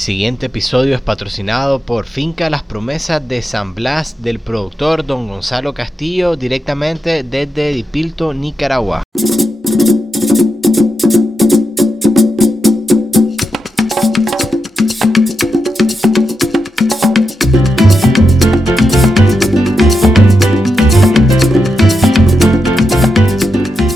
siguiente episodio es patrocinado por Finca Las Promesas de San Blas del productor Don Gonzalo Castillo directamente desde Dipilto, Nicaragua.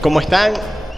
¿Cómo están?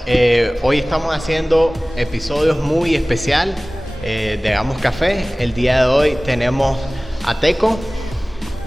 Eh, hoy estamos haciendo episodios muy especial eh, de Hagamos Café. El día de hoy tenemos a Teco.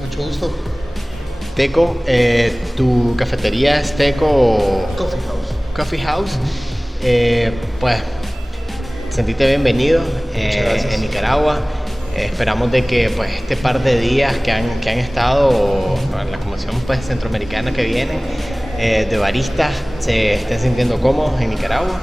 Mucho gusto. Teco, eh, tu cafetería es Teco Coffee House. Coffee House. Eh, pues, sentite bienvenido en Nicaragua. Eh, esperamos de que pues este par de días que han, que han estado en la convención pues, centroamericana que viene eh, de baristas se estén sintiendo cómodos en Nicaragua.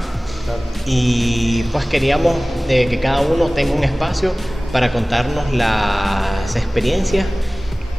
Y pues queríamos de que cada uno tenga un espacio para contarnos las experiencias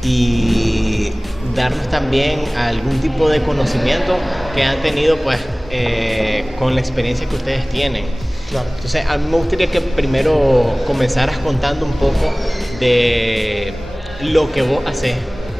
y darnos también algún tipo de conocimiento que han tenido pues eh, con la experiencia que ustedes tienen. Claro. Entonces a mí me gustaría que primero comenzaras contando un poco de lo que vos haces.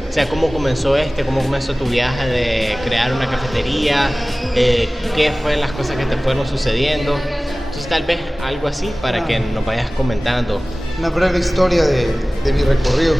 O sea, cómo comenzó este, cómo comenzó tu viaje de crear una cafetería, eh, qué fueron las cosas que te fueron sucediendo. Entonces tal vez algo así para Ah. que nos vayas comentando. Una breve historia de, de mi recorrido.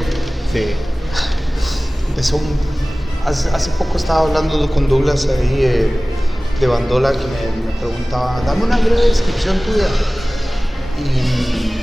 Sí. Empezó un- hace, hace poco estaba hablando con Douglas ahí eh, de Bandola que me, me preguntaba, dame una breve descripción tuya. Y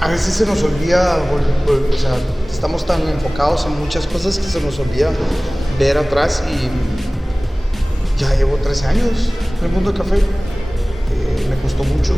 a veces se nos olvida, o sea, estamos tan enfocados en muchas cosas que se nos olvida ver atrás y ya llevo 13 años en el mundo del café. Eh, me costó mucho.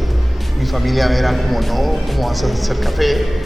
Mi familia era como, no, ¿cómo vas a hacer café?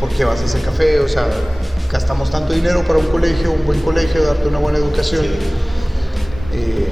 ¿Por qué vas a hacer café? O sea, gastamos tanto dinero para un colegio, un buen colegio, darte una buena educación. Eh,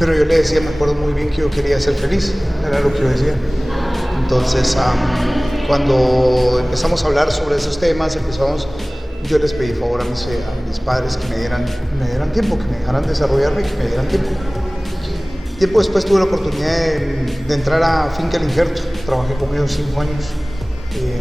pero yo le decía, me acuerdo muy bien que yo quería ser feliz, era lo que yo decía. Entonces, cuando empezamos a hablar sobre esos temas, empezamos, yo les pedí favor a mis, a mis padres que me dieran, me dieran tiempo, que me dejaran desarrollarme, que me dieran tiempo. Tiempo después tuve la oportunidad de, entrar a Finca El Injerto, trabajé con ellos cinco años, eh,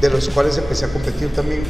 de los cuales empecé a competir también,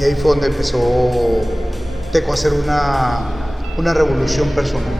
y ahí fue donde empezó Teco a hacer una, una revolución personal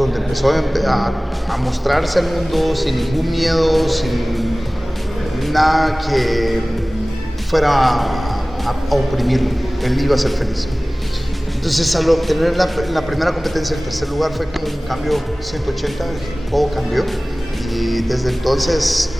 donde empezó a, mostrarse al mundo sin ningún miedo, sin nada que fuera a, a oprimirlo. Él iba a ser feliz. Entonces, al obtener la, la primera competencia, el tercer lugar fue como un cambio 180, todo cambió. Y desde entonces,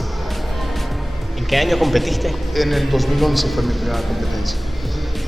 ¿En qué año competiste? en el 2011 fue mi primera competencia.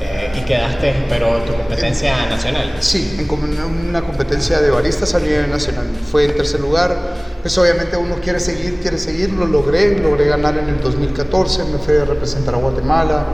Eh, y quedaste, pero tu competencia nacional. Sí, en una, competencia de baristas a nivel nacional. Fue en tercer lugar. Pues obviamente uno quiere seguir, quiere seguir. Lo logré. Logré ganar en el 2014. Me fui a representar a Guatemala.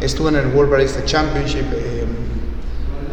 Estuve en el World Barista Championship. eh,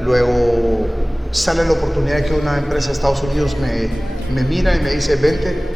luego sale la oportunidad que una empresa de Estados Unidos me, me mira y me dice, vente.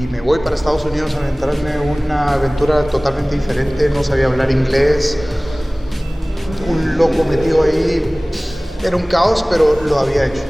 Y me voy para Estados Unidos a aventarme una aventura totalmente diferente. No sabía hablar inglés un loco metido ahí. Era un caos, pero lo había hecho.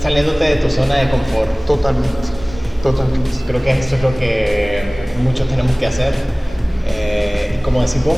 Saliéndote de tu zona de confort. Totalmente. Totalmente. Creo que eso es lo que muchos tenemos que hacer. Eh, como decís vos,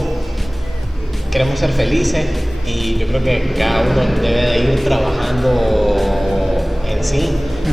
queremos ser felices y yo creo que cada uno debe de ir trabajando en sí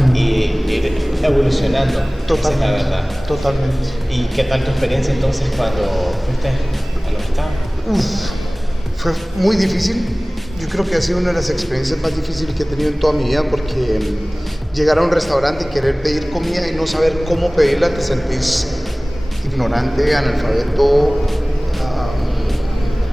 Ujú. y ir evolucionando. Esa es Totalmente. la verdad. Totalmente. ¿Y qué tal tu experiencia entonces cuando fuiste fue muy difícil. Yo creo que ha sido una de las experiencias más difíciles que he tenido en toda mi vida porque mm, llegar a un restaurante y querer pedir comida y no saber cómo pedirla, te sentís ignorante, analfabeto,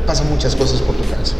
pasan muchas cosas por tu cabeza.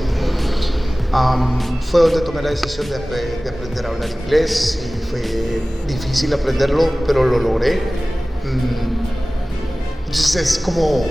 Am, fue donde tomé la decisión de aprender a hablar inglés y fue difícil aprenderlo, pero lo logré. Mm, Entonces es como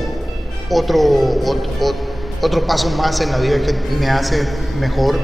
otro, otro, ot- otro paso más en la vida que me hace mejor,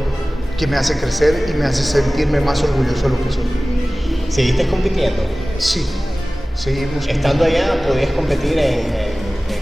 que me hace crecer y me hace sentirme más orgulloso de lo que soy. ¿Seguiste compitiendo? Sí, Seguimos. Estando allá, podías competir en, en-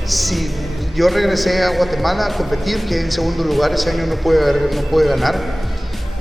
Sí, yo regresé a Guatemala a competir, quedé en segundo lugar, ese año no pude, no pude ganar.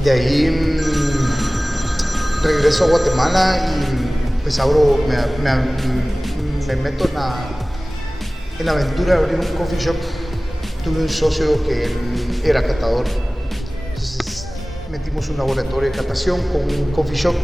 De ahí mm, regreso a Guatemala y pues abro, me, me- me meto en la, en la aventura de abrir un coffee shop. Tuve un socio que él era catador. Entonces metimos un laboratorio de catación con un coffee shop.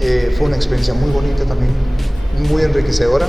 Eh, fue una experiencia muy bonita también, muy enriquecedora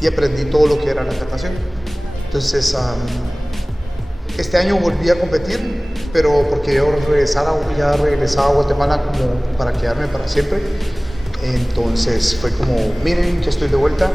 y aprendí todo lo que era la catación. Entonces, este año volví a competir, pero porque yo regresara, ya regresaba a Guatemala como para quedarme para siempre. Entonces fue como, miren, ya estoy de vuelta.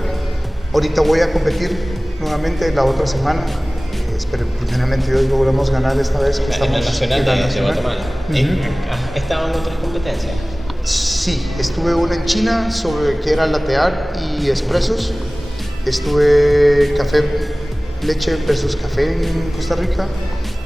Ahorita voy a competir nuevamente la otra semana. Eh, espero, primeramente Dios, logramos ganar esta vez. que en estamos el Nacional en la de, de nacional. Guatemala. Ujú. ¿Y- has estado en otras competencias? Sí, estuve una en China sobre que era latte art y expresos. Estuve café, leche versus café en Costa Rica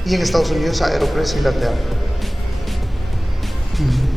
y en Estados Unidos Aeropress y latte art.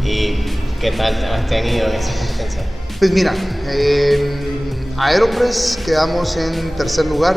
¿Y qué tal te han ido en esas competencias? Pues mira, en Aeropress quedamos en tercer lugar,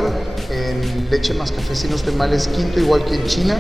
en leche más café si no estoy mal es quinto igual que en China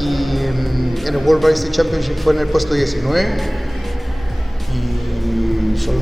y en, en el World Barista Championship fue en el puesto 19 y solo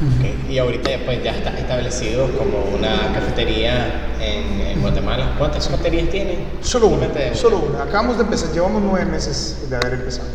Ok, Y ahorita pues ya está establecido como una cafetería en, en Guatemala. ¿Cuántas cafeterías tienen? Solo una, solo una. Acabamos de empezar, llevamos nueve meses de haber empezado.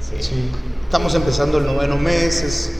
Sí. Sí. Estamos empezando el noveno mes, es-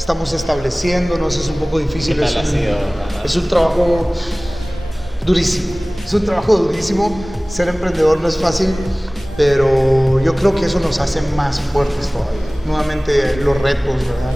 estamos estableciéndonos, es un poco difícil. ¿Qué es, un, es un trabajo durísimo, es un trabajo durísimo. Ser emprendedor no es fácil, pero yo creo que eso nos hace más fuertes todavía. Nuevamente los retos, ¿verdad?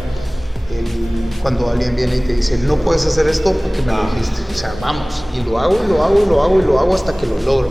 El- cuando alguien viene y te dice, no puedes hacer esto porque me lo Ah. dijiste. O sea, vamos, y lo hago, y lo hago, y lo hago, y lo hago hasta que lo logro.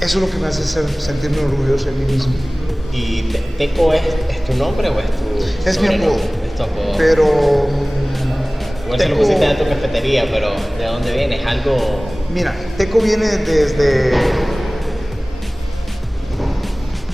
Eso es lo que me hace ser- sentirme orgulloso de mí mismo. ¿Y Te- Teco es, es tu nombre o es tu Es mi apodo. Es tu apodo. Pero. Igual se lo Teco- pusiste en tu cafetería, pero ¿de dónde viene? ¿Es algo...? Mira, Teco viene desde.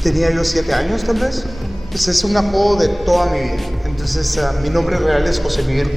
Tenía yo siete años, tal vez. Pues es un apodo de toda mi vida. Entonces, ah, mi nombre real es José Miguel.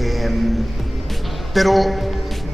Em, pero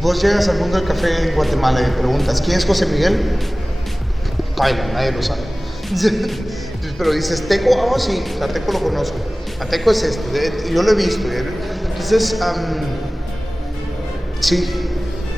vos llegas al mundo del café en Guatemala y preguntas, ¿quién es José Miguel? Baila, nadie lo sabe. Pero dices, Teco, ah, sí, a Teco lo conozco. A Teco es esto, yo lo he visto. ¿eh? Entonces, am, sí,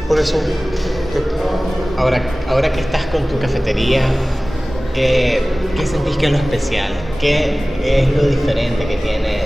por eso. Ahora, ahora que estás con tu cafetería, ¿qué, qué sentís que es lo especial? ¿Qué es lo diferente que tiene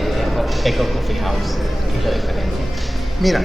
Teco Coffee House? ¿Qué es lo diferente? Mira,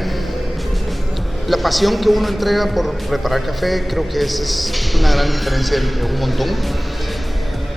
la pasión que uno entrega por preparar café, creo que esa es una gran diferencia entre un montón.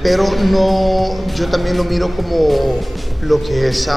Pero no, yo también lo miro como lo que es.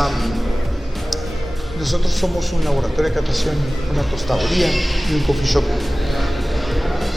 nosotros somos un laboratorio de catación, una tostadoría y un coffee shop.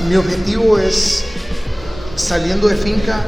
Mi objetivo es, saliendo de finca,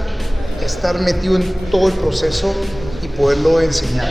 estar metido en todo el proceso y poderlo enseñar.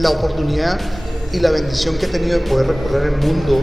La oportunidad y la bendición que he tenido de poder recorrer el mundo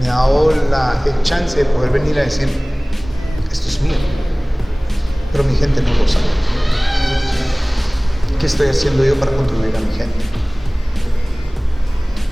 me ha dado la, el chance de poder venir a decir, esto es mío, pero mi gente no lo sabe. ¿Qué estoy haciendo yo para contribuir a mi gente?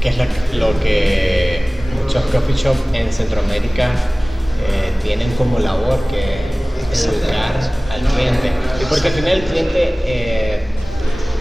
¿Qué es lo que muchos coffee shop en Centroamérica eh, tienen como labor, que es educar al cliente? Y porque al final el cliente, eh,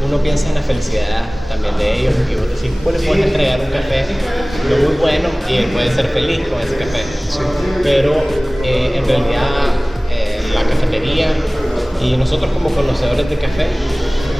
uno piensa en la felicidad también de ellos, y vos decís, vos le puedes entregar un café no muy bueno y él puede ser feliz con ese café. Pero eh, en realidad eh, la cafetería y nosotros como conocedores de café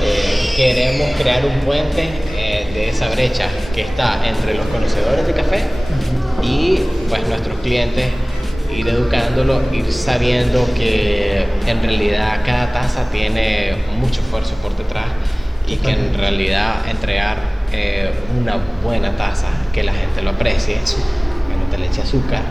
eh, queremos crear un puente eh, de esa brecha que está entre los conocedores de café y pues nuestros clientes ir educándolo, ir sabiendo que en realidad cada taza tiene mucho esfuerzo por detrás y que en realidad entregar eh, una buena taza que la gente lo aprecie, que no te le eche azúcar,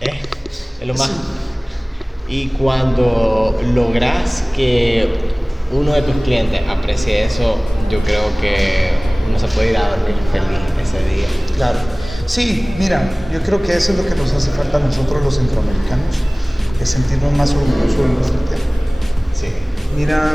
es, es lo más. Y cuando logras que uno de tus clientes aprecie eso, yo creo que uno se puede ir a dormir feliz ese día. Claro. Sí, mira, yo creo que eso es lo que nos hace falta a nosotros los centroamericanos, es sentirnos más orgullosos de nuestra tierra. Sí. Mira,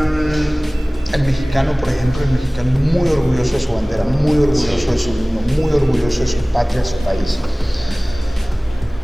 el mexicano, por ejemplo, el mexicano es muy orgulloso de su bandera, muy orgulloso de su vino, muy orgulloso de su patria, de su país.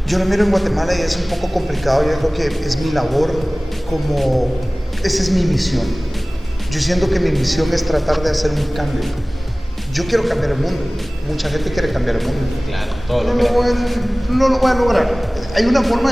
Yo lo miro en Guatemala y es un poco complicado y es lo que es mi labor como, esa es mi misión. Yo siento que mi misión es tratar de hacer un cambio. Yo quiero cambiar el mundo. Mucha gente quiere cambiar el mundo. Claro, todo No lo voy a, no lo voy a lograr. Hay una forma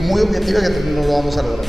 muy objetiva que no lo vamos a lograr.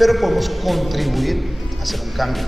Pero podemos contribuir a hacer un cambio.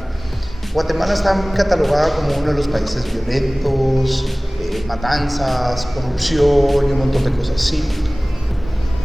Guatemala está catalogada como uno de los países violentos, eh, matanzas, corrupción y un montón de cosas. Sí,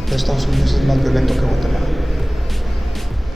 pero Estados Unidos es más violento que Guatemala.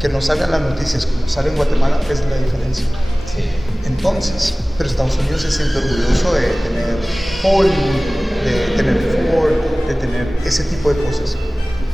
Que no salgan las noticias como sale en Guatemala es la diferencia. Sí. Entonces, pero Estados Unidos se siente orgulloso de tener Hollywood, de tener Ford, de tener ese tipo de cosas.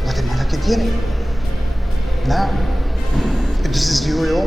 Guatemala, ¿qué tiene? Nada. Entonces digo yo,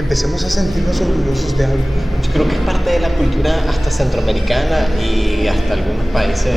empecemos a sentirnos orgullosos de algo. Yo creo que es parte de la cultura hasta centroamericana y hasta algunos países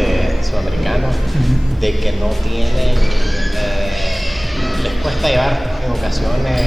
sudamericanos de que no tienen, eh, les cuesta llevar en ocasiones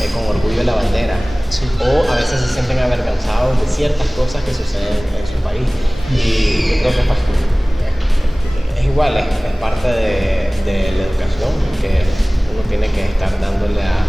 eh, con orgullo la bandera Sí. o a veces se sienten avergonzados de ciertas cosas que suceden en su país y yo creo que es, es igual, es, es parte de, de la educación que uno tiene que estar dándole a,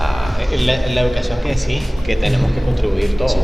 a- la, la educación que sí, que tenemos que contribuir todos.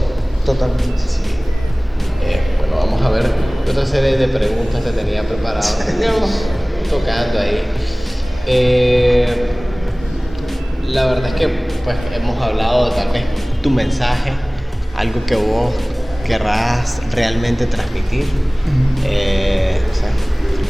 Totalmente. Sí. Eh, bueno, vamos a ver otra serie de preguntas te tenía preparado. Tocando ahí. Eh, la verdad es que pues hemos hablado de tal vez tu mensaje, algo que vos querrás realmente transmitir. Eh, o sea,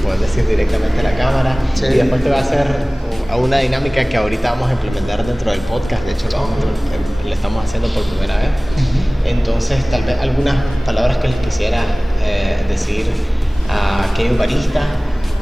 puedes decir directamente a la cámara Sí. y después te va a hacer a una dinámica que ahorita vamos a implementar dentro del podcast. De hecho, lo, vamos a- lo estamos haciendo por primera vez. Entonces, tal vez algunas palabras que les quisiera eh, decir a aquellos baristas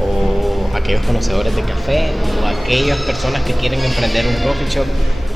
o aquellos conocedores de café o aquellas personas que quieren emprender un coffee shop,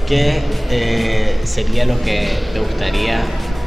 ¿qué eh, sería lo que te gustaría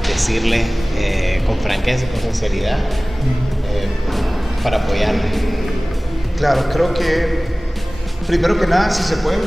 decirles eh, con franqueza y con sinceridad eh, para apoyarles? Claro, creo que primero que nada, si se puede,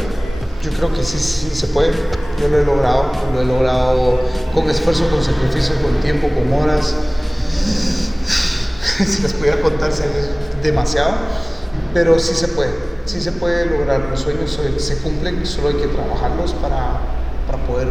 yo creo que sí, sí se puede. Yo lo he logrado, lo he logrado con esfuerzo, con sacrificio, con tiempo, con horas. si les pudiera contar sería demasiado, pero sí se puede, sí se puede lograr. Los sueños se, cumplen, solo hay que trabajarlos para, para poder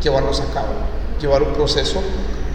llevarlos a cabo, llevar un proceso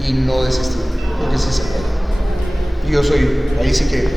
y no desistir, porque sí se puede. Yo soy, ahí sí que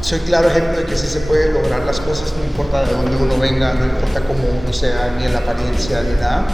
soy claro ejemplo de que sí se puede lograr las cosas, no importa de dónde uno venga, no importa cómo uno sea, ni en la apariencia, ni nada.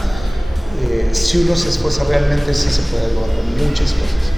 Eh, si uno se esfuerza realmente, sí se puede lograr muchas cosas.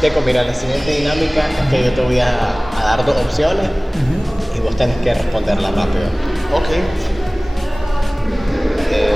Teco, mira, la siguiente dinámica es que yo te voy a, a dar dos opciones y vos tenés que responderla rápido. Ok, Eh,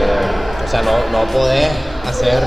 o sea, no, no podés hacer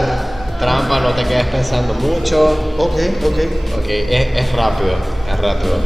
trampa, no te quedes pensando mucho. ok, ok. Ok, es, es rápido, es rápido.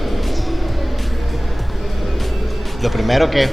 Lo primero que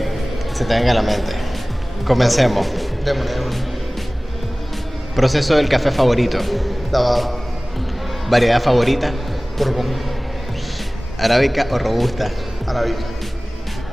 se te venga a la mente. Comencemos. Démosle, démosle. Proceso del café favorito. Lavado, Variedad favorita. borbón, Arábica o robusta. arábica,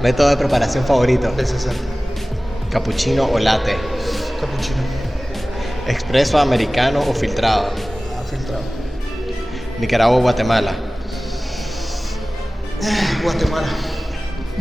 Método de preparación favorito. B60, Cappuccino o latte. cappuccino, Expreso americano o filtrado. filtrado. Nicaragua o Guatemala. Guatemala.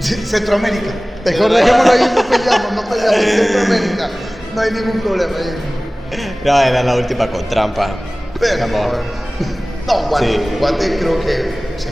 Centroamérica. Mejor dejémoslo ahí, no peleamos, no peleamos. Centroamérica. No hay ningún problema ahí. No, era la última con trampa. Pero, no, Guate, Sí. Guate creo que sí,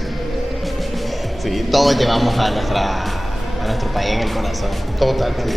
Sí, todos llevamos a, nuestra, a nuestro país en el corazón. totalmente.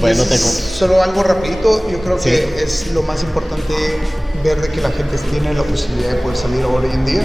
Bueno, Y te es com- Solo algo rapidito, yo creo Sí. que es lo más importante ver de que la gente tiene la posibilidad de poder salir ahora hoy en día.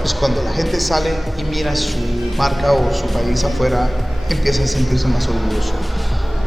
Pues cuando la gente sale y mira su marca o su país afuera, empieza a sentirse más orgulloso.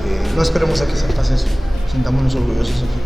Eh, no esperemos a que se pase eso, sintámonos orgullosos aquí.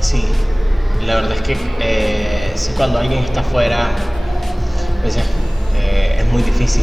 Sí, la verdad es que eh, sí, cuando alguien está afuera, pues, eh, es muy difícil,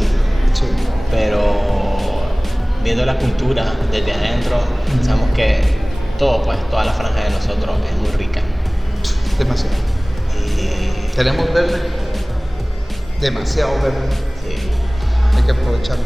Sí. pero viendo la cultura desde adentro, sabemos que todo, pues, toda la franja de nosotros es muy rica. Demasiado. Y Tenemos verde, demasiado verde. sí, hay que aprovecharlo.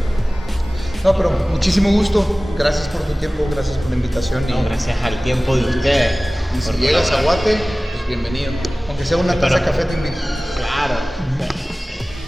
No, pero muchísimo gusto. Gracias por tu tiempo, gracias por la invitación. No, gracias al tiempo de ustedes. Y si llegas a. Guate, pues bienvenido. Aunque sea una taza de café te invito. Claro.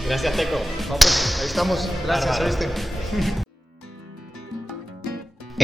Gracias, Teco. No, pues ahí estamos. Gracias. ¿oíste?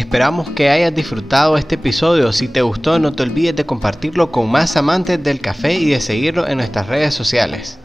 Esperamos que hayas disfrutado este episodio. Si te gustó, no te olvides de compartirlo con más amantes del café y de seguirlo en nuestras redes sociales.